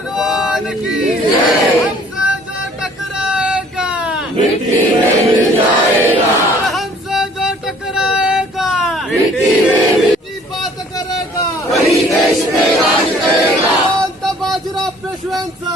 भगवान की हमसे जो टकराएगा हमसे जो टकराएगा की बात करेगा। शांत बाजीराव पेशव्यांचा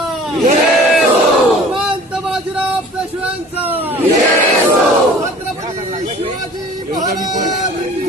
शांत बाजीराव पेशव्यांचा छत्रपती शिवाजी महाराज की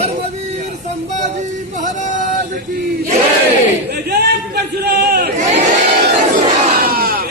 धर्मवीर संभाजी महाराज की जय जय परशुराम जय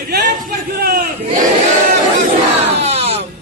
जय परशुराम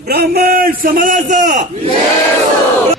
ब्राह्मण समाजाचा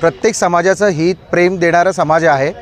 प्रत्येक समाजाचं हित प्रेम देणारा समाज आहे.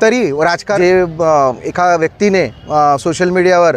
तरी राजकारण जे एका व्यक्तीने सोशल मीडियावर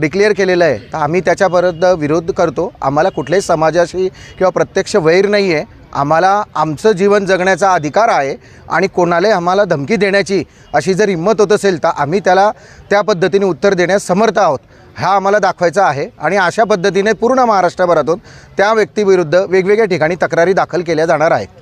डिक्लेअर केलेलं आहे तर आम्ही त्याच्याबरोबर विरोध करतो. आम्हाला कुठल्याही समाजाशी किंवा प्रत्यक्ष वैर नाही आहे आम्हाला आमचं जीवन जगण्याचा अधिकार आहे आणि कोणालाही आम्हाला धमकी देण्याची अशी जर हिंमत होत असेल तर आम्ही त्याला त्या पद्धतीने उत्तर देण्यास समर्थ आहोत. हा आम्हाला दाखवायचा आहे आणि अशा पद्धतीने पूर्ण महाराष्ट्रभरातून त्या व्यक्तीविरुद्ध वेगवेगळ्या ठिकाणी तक्रारी दाखल केल्या जाणार आहेत.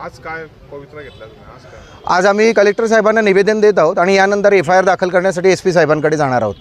आज काय पवित्रा घेतला तुम्ही? आज काय? आज आम्ही कलेक्टर साहेबांना निवेदन देत आहोत आणि यानंतर एफ आय आर दाखल करण्यासाठी एस पी साहेबांकडे जाणार आहोत.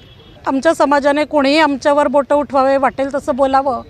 आमच्या समाजाने कोणीही आमच्यावर बोटं उठवावे वाटेल तसं बोलावं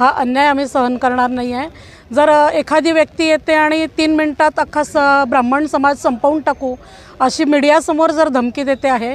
हा अन्याय आम्ही सहन करणार नाही आहे जर एखादी व्यक्ती येते आणि तीन मिनटात अख्खा स ब्राह्मण समाज संपवून टाकू अशी मीडियासमोर जर धमकी देते आहे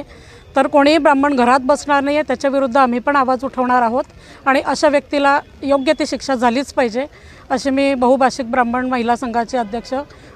तर कोणीही ब्राह्मण घरात बसणार नाही आहे त्याच्याविरुद्ध आम्ही पण आवाज उठवणार आहोत आणि अशा व्यक्तीला योग्य ती शिक्षा झालीच पाहिजे अशी मी बहुभाषिक ब्राह्मण महिला संघाचे अध्यक्ष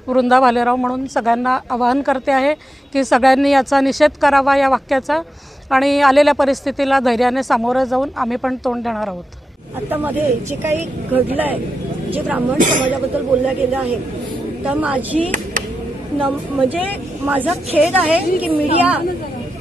वृंदा भालेराव म्हणून सगळ्यांना आवाहन करते आहे की सगळ्यांनी याचा निषेध करावा या वाक्याचा आणि आलेल्या परिस्थितीला धैर्याने सामोरं जाऊन आम्ही पण तोंड देणार आहोत. आता मध्ये जे काही आहे जे ब्राह्मण समाजाबद्दल बोललं गेलं आहे तर माझी नम म्हणजे माझा खेद आहे की मीडिया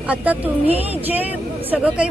आता तुम्ही जे सगळं काही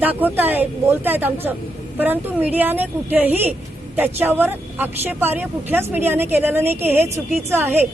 दाखवताय बोलतायत आमचं परंतु मीडियाने कुठेही त्याच्यावर आक्षेपार्ह कुठल्याच मीडियाने केलेलं नाही की हे चुकीचं आहे.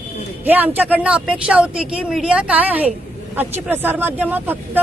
हे आमच्याकडनं अपेक्षा होती की मीडिया काय आहे? आजची प्रसारमाध्यमं फक्त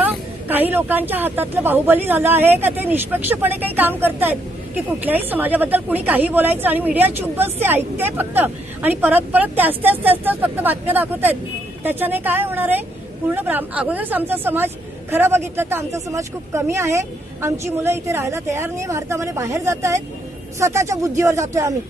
काही लोकांच्या हातातलं बाहुबली झालं आहे का ते निष्पक्षपणे काही काम करतायत? की कुठल्याही समाजाबद्दल कुणी काही बोलायचं आणि मीडिया चुप बसते ऐकते फक्त आणि परत परत त्याच त्याच त्याच त्याच फक्त बातम्या दाखवत आहेत त्याच्याने काय होणार आहे? पूर्ण ब्राह्म अगोदरच आमचा समाज खरं बघितलं तर आमचा समाज खूप कमी आहे. आमची मुलं इथे राहायला तयार नाही भारतामध्ये बाहेर जात आहेत. स्वतःच्या बुद्धीवर जातोय आम्ही.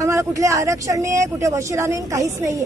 आम्हाला कुठले आरक्षण नाही आहे कुठे वशिला नाही काहीच नाहीये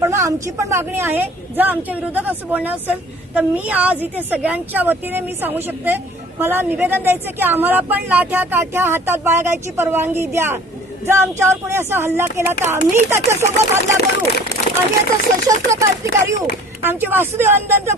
पण मग आमची पण मागणी आहे जर आमच्या विरोधात असं बोलणं असेल तर मी आज इथे सगळ्यांच्या वतीने मी सांगू शकते मला निवेदन द्यायचं की आम्हाला पण लाठ्या काठ्या हातात बाळगायची परवानगी द्या. जर आमच्यावर कोणी असा हल्ला केला तर आम्ही त्याच्यासोबत हल्ला करू. आम्ही आता सशस्त्र क्रांतिकारी आमचे वासुदेव आनंद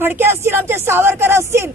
फडके असतील आमचे सावरकर असतील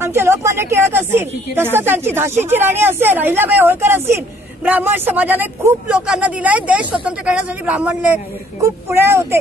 आमचे लोकमान्य टिळक असतील तसं त्यांची झाशीची राणी असेल अहिल्याबाई होळकर असतील. ब्राह्मण समाजाने खूप लोकांना दिलाय देश स्वतंत्र करण्यासाठी ब्राह्मणले खूप पुढे होते.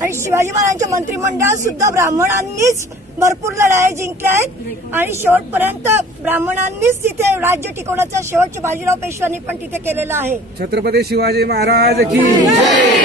आणि शिवाजी महाराजांच्या मंत्रिमंडळात सुद्धा ब्राह्मणांनीच भरपूर लढाया जिंकल्या आहेत. आणि शेवटपर्यंत ब्राह्मणांनीच तिथे राज्य टिकवण्याचा शेवटचे बाजीराव पेशव्यांनी पण तिथे केलेला आहे. छत्रपती शिवाजी महाराज की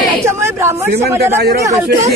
त्याच्यामुळे ब्राह्मण समाजाला.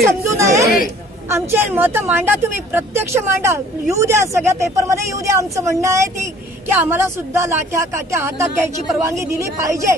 समजू नये. आमचे मत मांडा तुम्ही प्रत्यक्ष मांडा. येऊ द्या सगळ्या पेपरमध्ये येऊ द्या. आमचं म्हणणं आहे ती की आम्हाला सुद्धा लाठ्या काट्या हातात घ्यायची परवानगी दिली पाहिजे.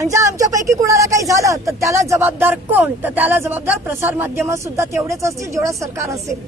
आणि ज्या आमच्यापैकी कुणाला काही झालं तर त्याला जबाबदार कोण? तर त्याला जबाबदार प्रसार माध्यम सुद्धा तेवढेच असतील जेवढं सरकार असेल.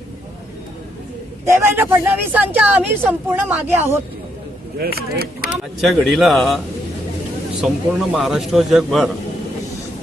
देवेंद्र फडणवीसांच्या आम्ही संपूर्ण मागे आहोत. आजच्या घडीला संपूर्ण महाराष्ट्र जगभर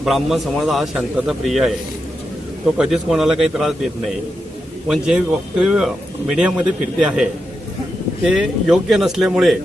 ब्राह्मण समाज हा शांतता प्रिय आहे. तो कधीच कोणाला काही त्रास देत नाही. पण जे वक्तव्य मीडियामध्ये फिरते आहे ते योग्य नसल्यामुळे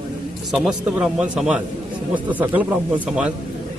समस्त ब्राह्मण समाज समस्त सकल ब्राह्मण समाज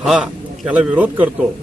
हा त्याला विरोध करतो.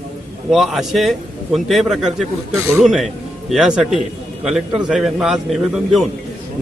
व असे कोणत्याही प्रकारचे कृत्य घडू नये यासाठी कलेक्टर साहेब यांना आज निवेदन देऊन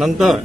नंतर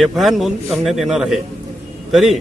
एफ आय आर नोंद करण्यात येणार आहे. तरी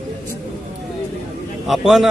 आपण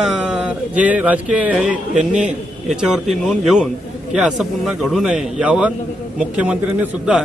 जे राजकीय आहे त्यांनी याच्यावरती नोंद घेऊन की असं पुन्हा घडू नये यावर मुख्यमंत्र्यांनी सुद्धा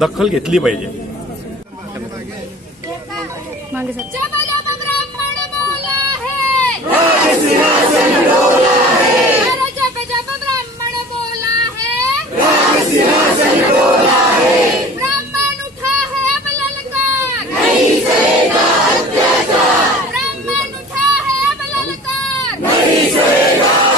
दखल घेतली पाहिजे.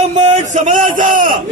ब्राह्मण समाजाचा.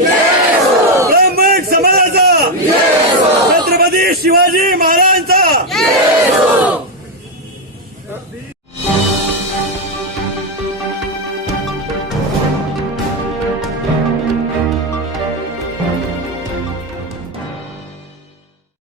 ब्राह्मण समाजाचा. छत्रपती शिवाजी महाराज